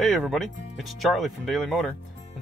Hey everybody, it's Charlie from Daily Motor,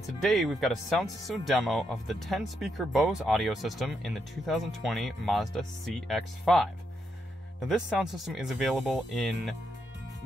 today we've got a sound system demo of the 10 speaker Bose audio system in the 2020 Mazda CX5. Now this sound system is available in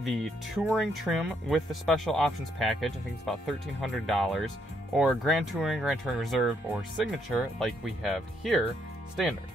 the touring trim with the special options package, I think it's about $1,300, or Grand Touring, Grand Touring Reserve, or Signature like we have here, standard.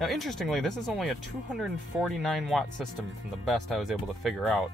Now interestingly, this is only a 249 watt system from the best I was able to figure out.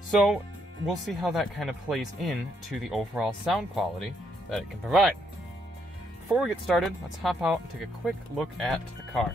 So we'll see how that kind of plays in to the overall sound quality that it can provide. Before we get started, let's hop out and take a quick look at the car.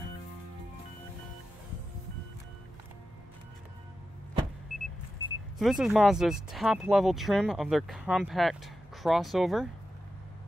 So this is Mazda's top level trim of their compact crossover,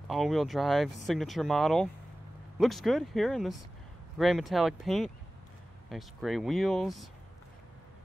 all-wheel drive signature model. Looks good here in this gray metallic paint, nice gray wheels,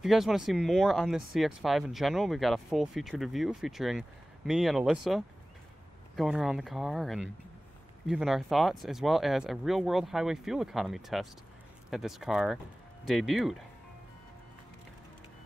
if you guys want to see more on this CX5 in general, we've got a full featured review featuring me and Alyssa going around the car and giving our thoughts, as well as a real world highway fuel economy test that this car debuted.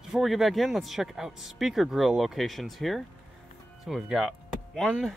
Before we get back in, let's check out speaker grill locations here. So we've got one,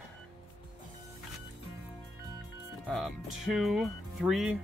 um, two, three,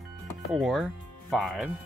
four, five.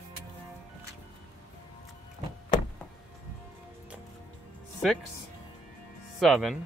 Six, seven,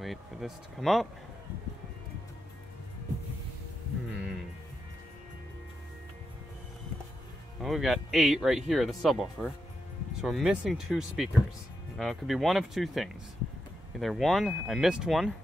wait for this to come up. Hmm. Well, we've got eight right here, the subwoofer. So we're missing two speakers. Now, it could be one of two things. Either one, I missed one,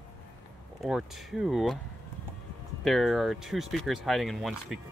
or two, there are two speakers hiding in one speaker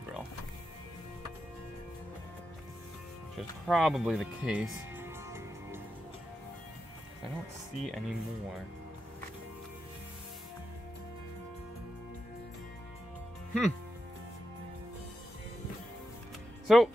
probably the case. I don't see any more. Hmm. So,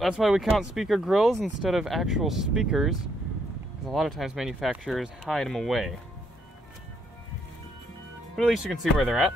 that's why we count speaker grills instead of actual speakers, because a lot of times manufacturers hide them away. But at least you can see where they're at.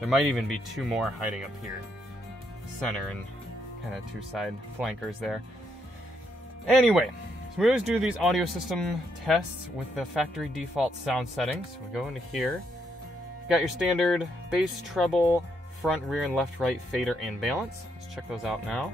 There might even be two more hiding up here, center and kind of two side flankers there. Anyway, so we always do these audio system tests with the factory default sound settings. We go into here. Got your standard bass, treble, front, rear, and left, right fader and balance. Let's check those out now.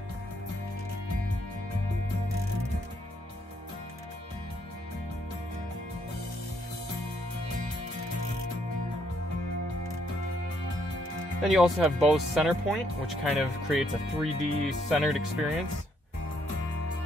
Then you also have Bose Centerpoint, which kind of creates a 3D centered experience.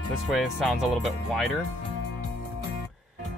This way it sounds a little bit wider.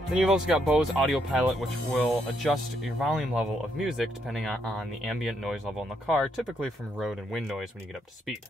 Then you've also got Bose Audio Pilot, which will adjust your volume level of music depending on the ambient noise level in the car, typically from road and wind noise when you get up to speed.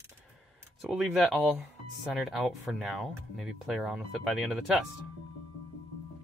So we'll leave that all centered out for now, maybe play around with it by the end of the test.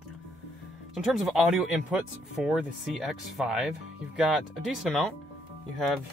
So in terms of audio inputs for the CX5, you've got a decent amount you have,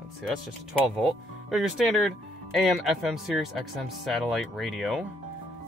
let's see, that's just a 12 volt. Your standard AM, FM, Sirius XM satellite radio.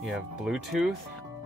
You have Bluetooth,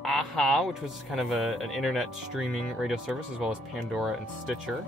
AHA, which was kind of a, an internet streaming radio service, as well as Pandora and Stitcher.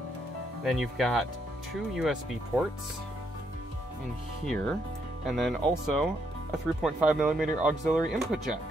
Then you've got two USB ports in here, and then also a 3.5 millimeter auxiliary input jack.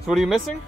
So what are you missing?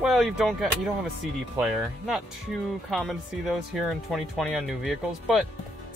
Well, you don't get you don't have a CD player. Not too common to see those here in 2020 on new vehicles, but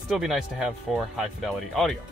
still be nice to have for high fidelity audio.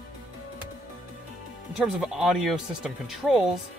In terms of audio system controls,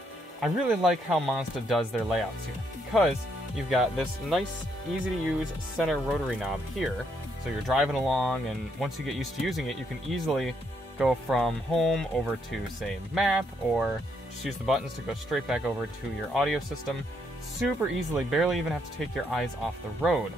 I really like how Mazda does their layouts here because you've got this nice, easy to use center rotary knob here. So you're driving along, and once you get used to using it, you can easily go from home over to, say, map, or just use the buttons to go straight back over to your audio system super easily, barely even have to take your eyes off the road.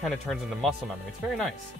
Kind of turns into muscle memory. It's very nice.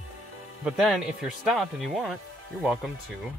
But then, if you're stopped and you want, you're welcome to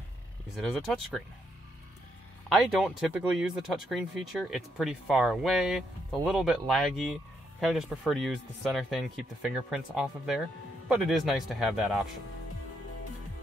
use it as a touchscreen. I don't typically use the touchscreen feature. It's pretty far away. It's a little bit laggy. Kind of just prefer to use the center thing, keep the fingerprints off of there. But it is nice to have that option.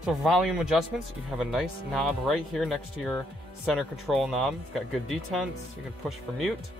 So for volume adjustments, you have a nice knob right here next to your center control knob. It's got good detents. You can push for mute.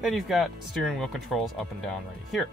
Then you've got steering wheel controls up and down right here.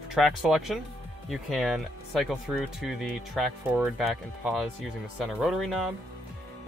For track selection, you can cycle through to the track forward, back, and pause using the center rotary knob.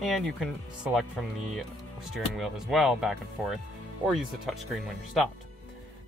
And you can select from the steering wheel as well, back and forth, or use the touchscreen when you're stopped.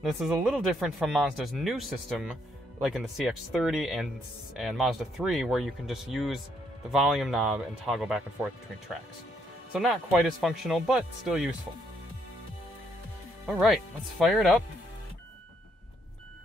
This is a little different from Mazda's new system, like in the CX-30 and, and Mazda 3, where you can just use the volume knob and toggle back and forth between tracks. So not quite as functional, but still useful. All right, let's fire it up.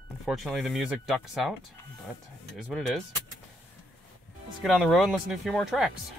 Unfortunately, the music ducks out, but it is what it is. Let's get on the road and listen to a few more tracks.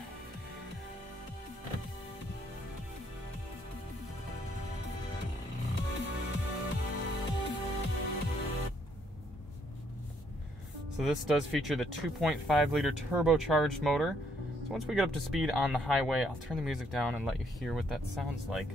So this does feature the 2.5 liter turbocharged motor. So once we get up to speed on the highway, I'll turn the music down and let you hear what that sounds like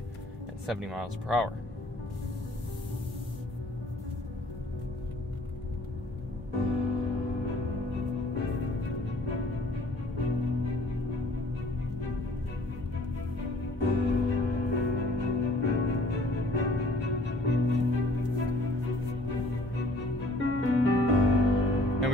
at 70 miles per hour.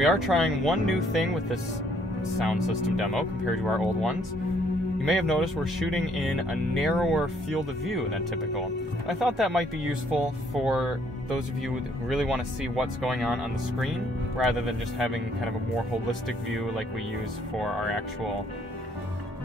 Are trying one new thing with this sound system demo compared to our old ones. You may have noticed we're shooting in a narrower field of view than typical. I thought that might be useful for those of you who really want to see what's going on on the screen rather than just having kind of a more holistic view like we use for our actual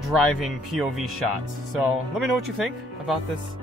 driving POV shots. So let me know what you think about this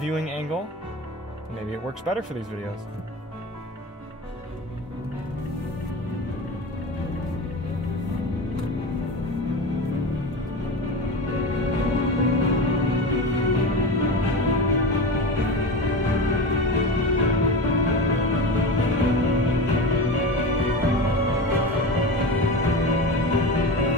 viewing angle. Maybe it works better for these videos.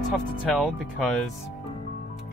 Of tough to tell because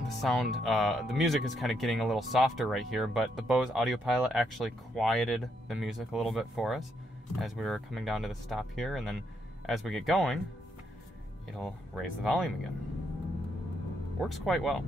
the sound, uh, the music is kind of getting a little softer right here, but the Bose Audio Pilot actually quieted the music a little bit for us as we were coming down to the stop here, and then as we get going, it'll raise the volume again. Works quite well.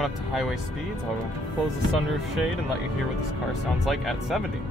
Coming up to highway speeds, I'll close the sunroof shade and let you hear what this car sounds like at 70. A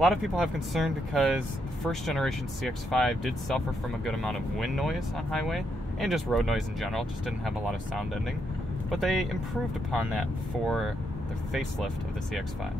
lot of people have concern because the first generation CX5 did suffer from a good amount of wind noise on highway and just road noise in general, just didn't have a lot of sound deadening. But they improved upon that for the facelift of the CX5.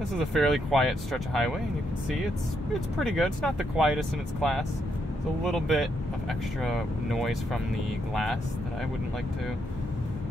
This is a fairly quiet stretch of highway, and you can see it's it's pretty good. It's not the quietest in its class. There's a little bit of extra noise from the glass that I wouldn't like to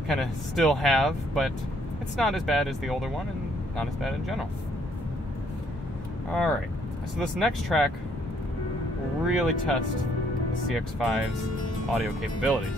kind of still have, but it's not as bad as the older one and not as bad in general. All right, so this next track will really test the CX5's audio capabilities.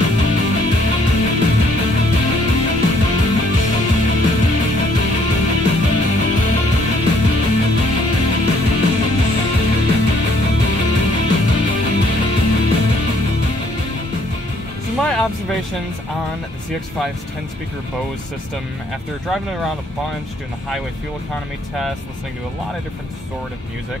Observations on the CX5's 10 speaker Bose system. After driving around a bunch, doing the highway fuel economy test, listening to a lot of different sort of music,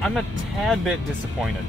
I'm a tad bit disappointed.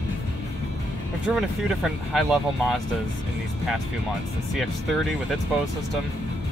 I've driven a few different high level Mazdas in these past few months the CX30 with its Bose system,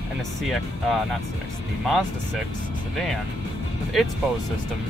and the CX, uh, not CX, the Mazda 6 sedan with its Bose system.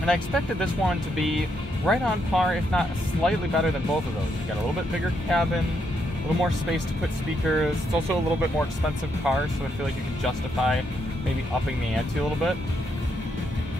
And I expected this one to be right on par, if not slightly better than both of those. You've got a little bit bigger cabin, a little more space to put speakers. It's also a little bit more expensive car, so I feel like you can justify maybe upping the ante a little bit.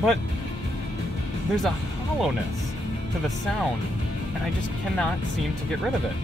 But there's a hollowness to the sound, and I just cannot seem to get rid of it.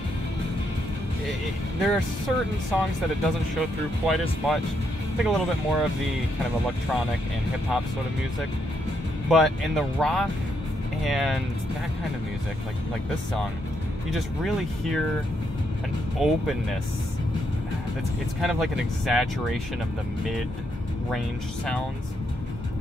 It, it. There are certain songs that it doesn't show through quite as much. I think a little bit more of the kind of electronic and hip hop sort of music. But in the rock and that kind of music, like like this song, you just really hear an openness. That's it's kind of like an exaggeration of the mid-range sounds,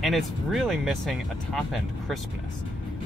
and it's really missing a top-end crispness.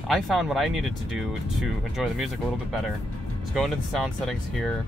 I found what I needed to do to enjoy the music a little bit better is go into the sound settings here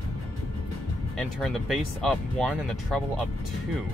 and turn the bass up one and the treble up two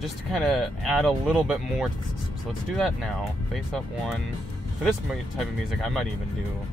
just to kind of add a little bit more to the system. So let's do that now. Bass up one. For this type of music, I might even do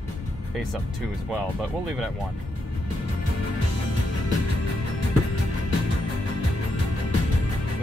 bass up two as well, but we'll leave it at one.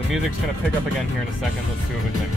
Music's gonna pick up again here in a second. Let's see what we think.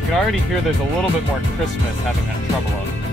You can already hear there's a little bit more crispness having that treble up.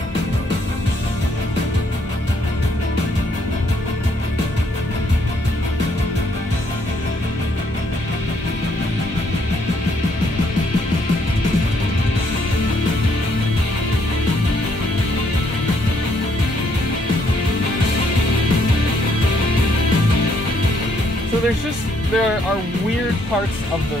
There's just there are weird parts of the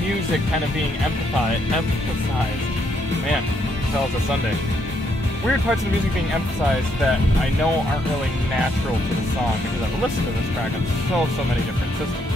music kind of being emphasized. Emphasized, man, tell it's a Sunday. Weird parts of the music being emphasized that I know aren't really natural to the song because I've listened to this track on so so many different systems.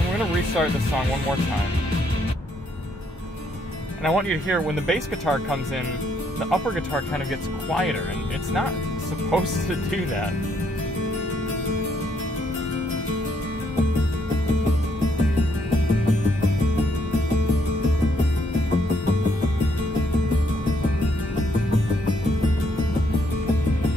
I'm gonna restart this song one more time. And I want you to hear when the bass guitar comes in, the upper guitar kind of gets quieter, and it's not supposed to do that.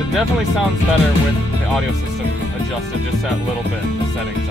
It definitely sounds better with the audio system adjusted just that little bit, the settings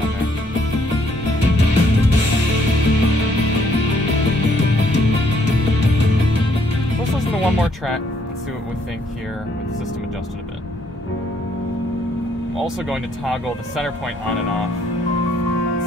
one more track and see what we think here with the system adjusted a bit. I'm also going to toggle the center point on and off.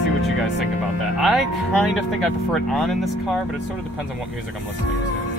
See what you guys think about that. I kind of think I prefer it on in this car, but it sort of depends on what music I'm listening to.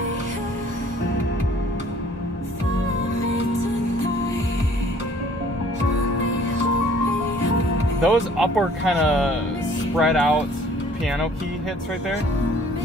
Those upper kind of spread out piano key hits right there,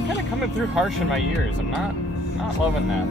kind of coming through harsh in my ears. I'm not not loving that.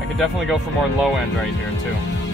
I could definitely go for more low end right here too.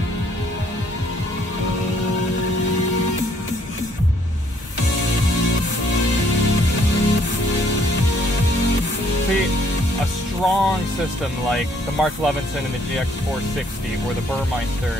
Strong system like the Mark Levinson in the GX460 or the Burmester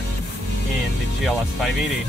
in the GLS 580,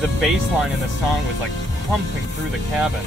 the bass line in the song was like pumping through the cabin.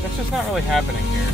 That's just not really happening here.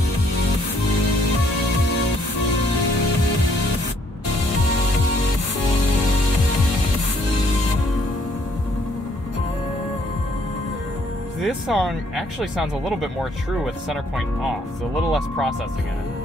This song actually sounds a little bit more true with center point off, so a little less processing in it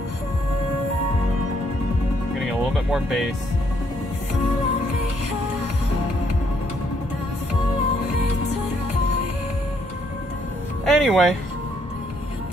a little bit more bass. Anyway,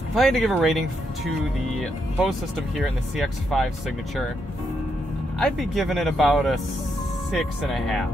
if I had to give a rating to the Bose system here in the CX5 signature, I'd be giving it about a six and a half.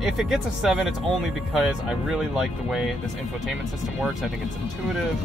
if it gets a 7, it's only because I really like the way this infotainment system works. I think it's intuitive,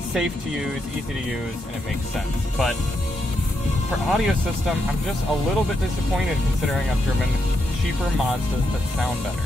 safe to use, easy to use, and it makes sense. But for audio system, I'm just a little bit disappointed considering I've driven cheaper Mazdas that sound better.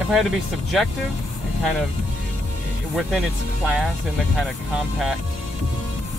If I had to be subjective and kind of within its class in the kind of compact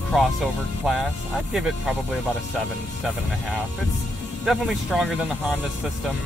crossover class, I'd give it probably about a seven, seven and a half. It's definitely stronger than the Honda system,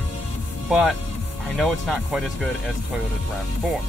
but I know it's not quite as good as Toyota's RAV4.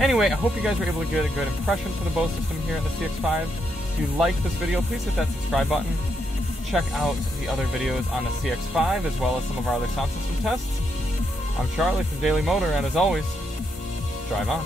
Anyway, I hope you guys were able to get a good impression for the Bose system here in the CX5. If you like this video, please hit that subscribe button. Check out the other videos on the CX5 as well as some of our other sound system tests. I'm Charlie from Daily Motor, and as always, drive on.